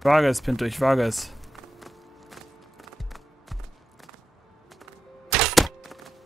Ich wage es, Pinto, ich wage es.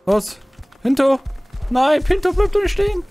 Los, Pinto! Nein, Pinto, bleib doch nicht stehen!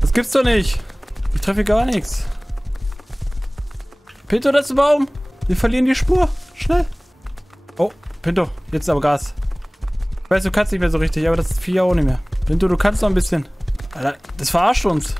Das gibt's doch nicht! Ich treffe gar nichts. Pinto, das ist ein Baum! Wir verlieren die Spur! Schnell! Oh, Pinto, jetzt aber Gas. Ich weiß, du kannst nicht mehr so richtig, aber das ist vier auch nicht mehr. Pinto, du kannst noch ein bisschen. Alter, das verarscht uns.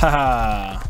Haha.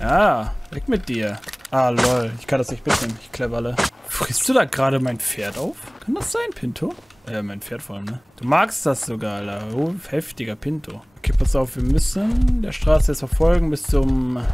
ja, weg mit dir. Ah, lol. Ich kann das nicht mitnehmen. Ich cleverle. Frisst du da gerade mein Pferd auf? Kann das sein, Pinto? Äh, mein Pferd vor allem, ne? Du magst das sogar, Alter. Oh, heftiger Pinto. Okay, pass auf. Wir müssen der Straße jetzt verfolgen bis zum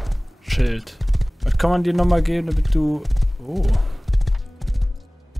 Schild. Was kann man dir nochmal geben, damit du... Oh.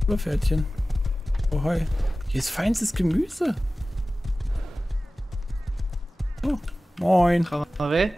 Über Pferdchen. Oh, hi. Hier ist feinstes Gemüse. Moin. Kamare?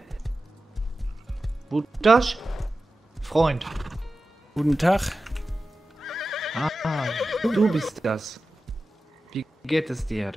Budasch? Freund. Guten Tag. Ah, du bist das. Wie geht es dir?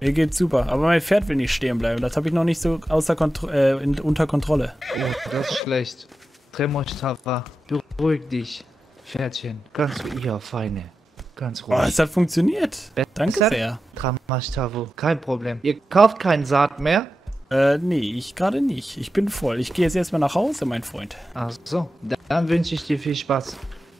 Mir geht's super, aber mein Pferd will nicht stehen bleiben. Das habe ich noch nicht so außer Kontro äh, in, unter Kontrolle. Oh, das ist schlecht. Tremostava, beruhig dich. Pferdchen, ganz wie ihr Feine. Ganz Oh, ruhig. es hat funktioniert. Danke sehr. Tramastavo, kein Problem. Ihr kauft keinen Saat mehr? Äh, nee, ich gerade nicht. Ich bin voll. Ich gehe jetzt erstmal nach Hause, mein Freund. Ach so, dann wünsche ich dir viel Spaß.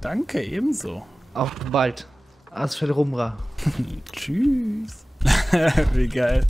Danke, ebenso. Auf bald. Asfelrumra. Tschüss. Wie geil.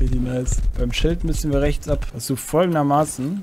Richtig nice. Beim Schild müssen wir rechts ab. Also folgendermaßen.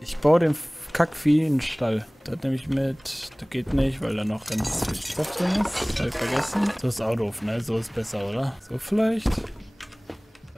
Ich baue dem Kackvieh einen Stall. Das nehme ich mit. Das geht nicht, weil da noch ganz viel Stoff drin ist. Hab vergessen. So ist auch doof, ne? So ist besser, oder? So vielleicht.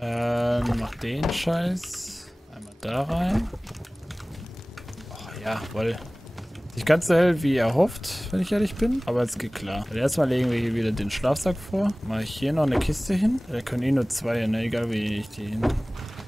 Ähm, mach den Scheiß. Einmal da rein. Oh, ja, wohl. Nicht ganz so hell wie erhofft, wenn ich ehrlich bin. Aber es geht klar. Also erstmal legen wir hier wieder den Schlafsack vor. Mache ich hier noch eine Kiste hin. Da können eh nur zwei ne? Egal wie ich die hin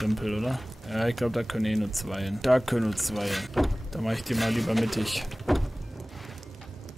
dümpel, oder? Ja, ich glaube, da können eh nur zwei hin. Da können nur zwei hin. Da mache ich die mal lieber mittig.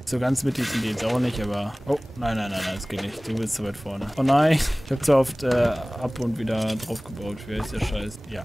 So ganz mittig sind die jetzt auch nicht, aber... Oh, nein, nein, nein, nein, das geht nicht. Du bist zu weit vorne. Oh nein, ich habe zu oft äh, ab und wieder drauf gebaut. Wer ist der Scheiß? Ja.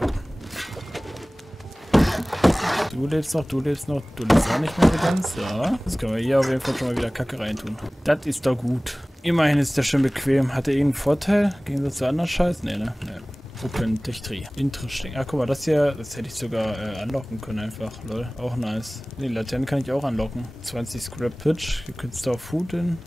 Du lebst noch, du lebst noch, du lebst auch nicht mehr so ganz. Ja. Das können wir hier auf jeden Fall schon mal wieder Kacke reintun. Das ist doch gut. Immerhin ist der schön bequem. Hat er irgendeinen Vorteil? Gegen zu anderen Scheiß? Nee, ne? Nee. Open Tech Tree. Interesting. Ah, guck mal, das hier, das hätte ich sogar äh, anlocken können einfach. Lol. Auch nice. Die Laternen kann ich auch anlocken. 20 Scrap Pitch. Auch Food in.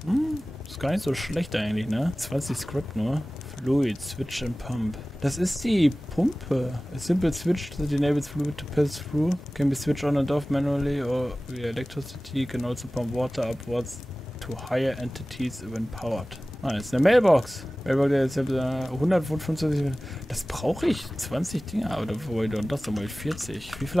Hm, ist gar nicht so schlecht eigentlich, ne? 20 Scrap nur. Fluid, Switch and Pump. Das ist die Pumpe. A simple switch that enables fluid to pass through. Can be switched on and off manually or via electricity. Can also pump water upwards to higher entities when powered. Nice. Eine Mailbox. Mailbox, der ist ja äh, 100 Volt 25. Das brauche ich. 20 Dinger. Aber und das nochmal 40. Wie viel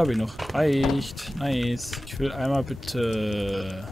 habe ich noch? Reicht. Nice. Ich will einmal bitte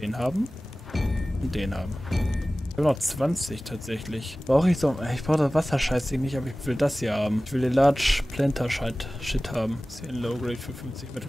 den haben. Und den haben. Ich habe noch 20 tatsächlich. Brauche ich so. Ich brauche das Wasserscheiß nicht, aber ich will das hier haben. Ich will den Large Planter Shit, Shit haben. Das ist hier ein Low Grade für 50 Metal.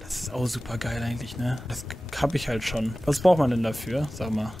Das ist auch super geil eigentlich, ne? Das habe ich halt schon. Was braucht man denn dafür? Sag mal.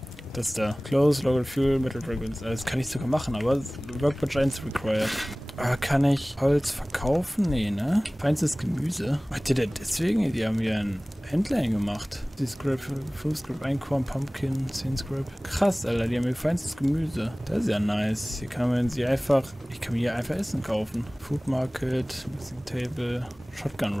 Das da. Close, Local Fuel, Metal Fragrance. Das kann ich sogar machen, aber Workbench 1 required. Aber kann ich Holz verkaufen? Nee, ne? Feinstes Gemüse. Ihr denn deswegen? Die haben hier einen Händler hingemacht. Die Scrap, Full Scrap, Einkorn, Pumpkin, 10 Scrap. Krass, Alter, die haben hier feinstes Gemüse. Das ist ja nice. Hier kann man sie einfach, ich kann mir hier einfach Essen kaufen. Food Market, Missing Table, Shotgun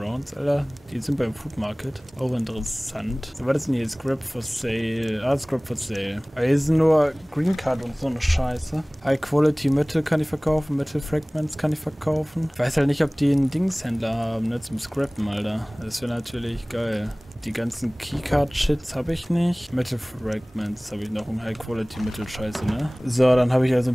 Rounds, Alter. Die sind beim Food Market. Auch interessant. So, was ist denn hier? Scrap for Sale. Ah, Scrap for Sale. Aber hier sind nur Green Card und so eine Scheiße. High Quality Metal kann ich verkaufen. Metal Fragments kann ich verkaufen. Ich weiß halt nicht, ob die einen Dingshändler haben, ne, zum Scrappen, Alter. Das wäre natürlich geil. Die ganzen Keycard-Shits habe ich nicht. Metal Fragments habe ich noch um High-Quality-Metal-Scheiße, ne? So, dann habe ich also ein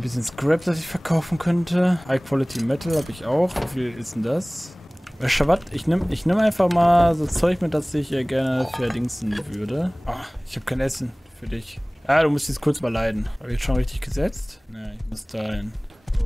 bisschen Scrap, das ich verkaufen könnte. High-Quality-Metal habe ich auch. Wie viel ist denn das? Weißt du was? Ich nehme ich nehm einfach mal so Zeug mit, das ich äh, gerne verdingsen würde. Ah, ich habe kein Essen für dich. Ah, du musst jetzt kurz mal leiden. Habe ich jetzt schon richtig gesetzt? Ne, ich muss dahin.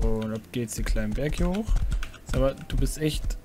Und ab geht's den kleinen Berg hier hoch. Aber du bist echt...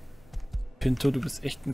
Pinto, du bist echt ein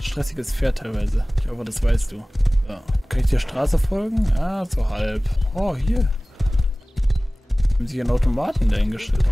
stressiges Pferd teilweise. Ich hoffe, das weißt du. So. Kann ich der Straße folgen? Ja, so halb. Oh, hier. Haben sie einen Automaten dahingestellt?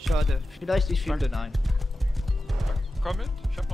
Schade. Vielleicht ich finde den ein. Komm mit, ich hab